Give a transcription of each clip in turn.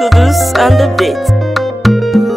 Kudus on the beat.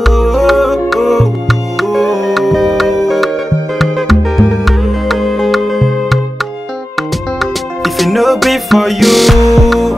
If it no be for you,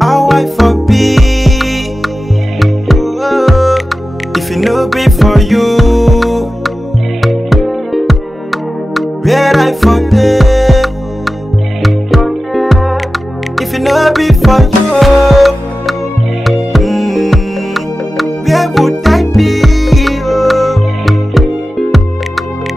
how I for be? If it no be for you, where I for dey? For you, mm, where would I be?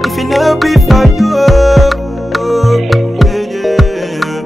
If it no be for you, oh, yeah, yeah,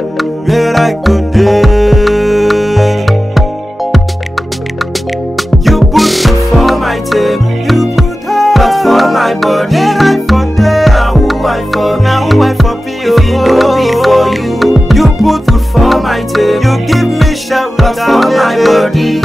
where I go dey? You put food for my table, you put heart for my body. Where I for dey? Now who I for?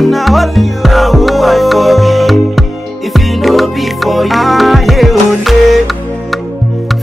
Now only you, now who I for be? If it no be for you, ayé ò lè.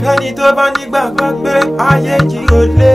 fẹ́ni tó bá nígbàgbọ́ pé ayé yìí ò lé.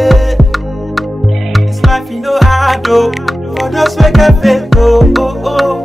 This life you know hard o, for those wey get faith o. Oh, oh.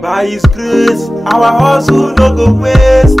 By his grace, our hustle no go waste.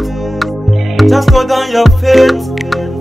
Just hold on your faith,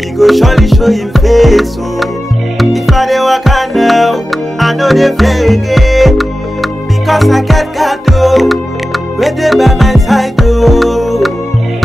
he go surely show him face o. If I dey waka now, I no dey fear again. Cause I get God oh Where they by my side oh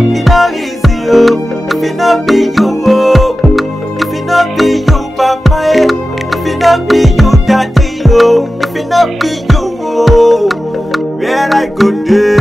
It not easy oh. If it not be you oh. If it not be you papa eh. If it not be you daddy oh. If it not be you oh. Where I go there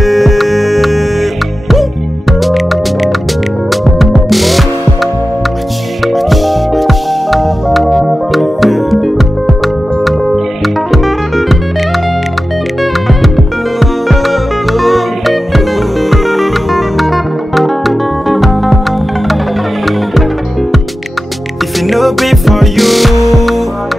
it no be for you,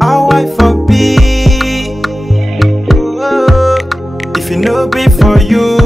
how I for be? If it no be for you,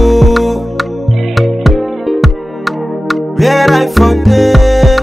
where I for dey?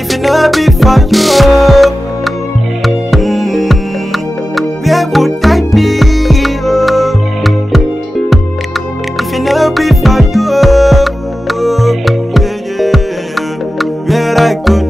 If it no be for you, mm, where would I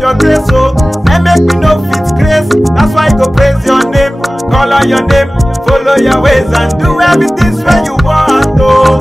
your grace oh. o na make me no fit grace. That's why I go praise your name. Call on your name. Follow your ways and do everything wey you want o.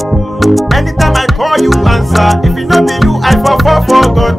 Anytime I call you answer. If e no be you I fall for gutter na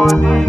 money.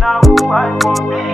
Now who for me?